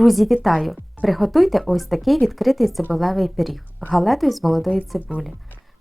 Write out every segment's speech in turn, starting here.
Друзі, вітаю! Приготуйте ось такий відкритий цибулевий пиріг галетою з молодої цибулі.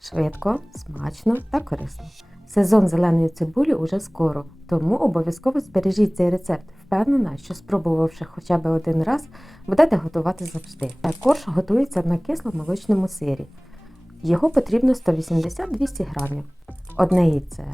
Швидко, смачно та корисно. Сезон зеленої цибулі уже скоро, тому обов'язково збережіть цей рецепт. Впевнена, що спробувавши хоча б один раз, будете готувати завжди. Корж готується на кисломолочному сирі. Його потрібно 180-200 грамів. Одне яйце,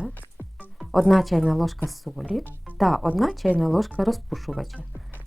одна чайна ложка солі та одна чайна ложка розпушувача,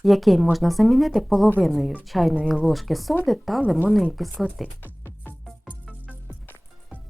який можна замінити половиною чайної ложки соди та лимонної кислоти.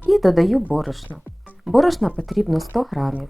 І додаю борошно. Борошна потрібно 100 грамів,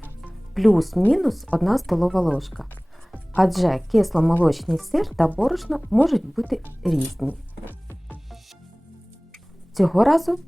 плюс-мінус 1 столова ложка. Адже кисломолочний сир та борошно можуть бути різні. Цього разу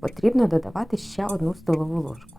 потрібно додавати ще 1 столову ложку.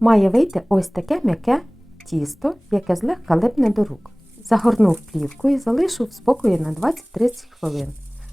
Має вийти ось таке м'яке тісто, яке злегка липне до рук. Загорнув плівку і залишу в спокої на 20-30 хвилин.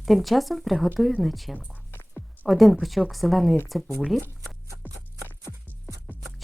Тим часом приготую начинку. Один пучок зеленої цибулі,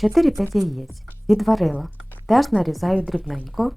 4-5 яєць. Відварила. Теж нарізаю дрібненько.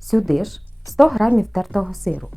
Сюди ж 100 г тертого сиру.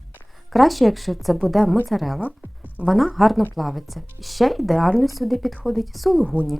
Краще, якщо це буде моцарела, вона гарно плавиться. Ще ідеально сюди підходить сулугуні.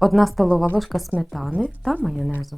1 столова ложка сметани та майонезу.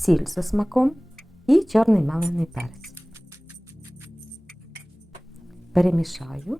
Сіль за смаком і чорний мелений перець. Перемішаю.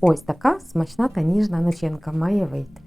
Ось така смачна та ніжна начинка має вийти.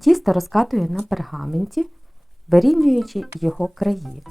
Тісто розкатую на пергаменті, вирівнюючи його краї.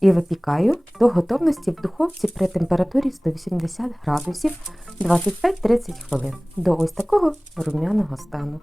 І випікаю до готовності в духовці при температурі 180 градусів 25-30 хвилин до ось такого рум'яного стану.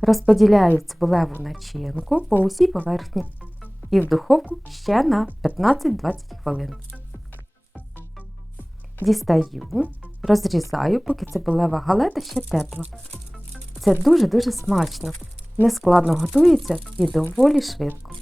Розподіляю цибулеву начинку по усій поверхні і в духовку ще на 15-20 хвилин. Дістаю, розрізаю, поки цибулева галета ще тепла. Це дуже-дуже смачно, нескладно готується і доволі швидко.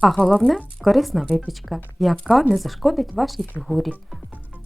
А головне корисна випічка, яка не зашкодить вашій фігурі.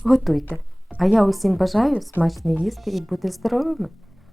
Готуйте! А я усім бажаю смачно їсти і бути здоровими.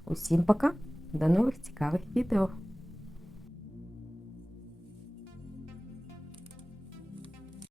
Усім пока! До нових цікавих відео!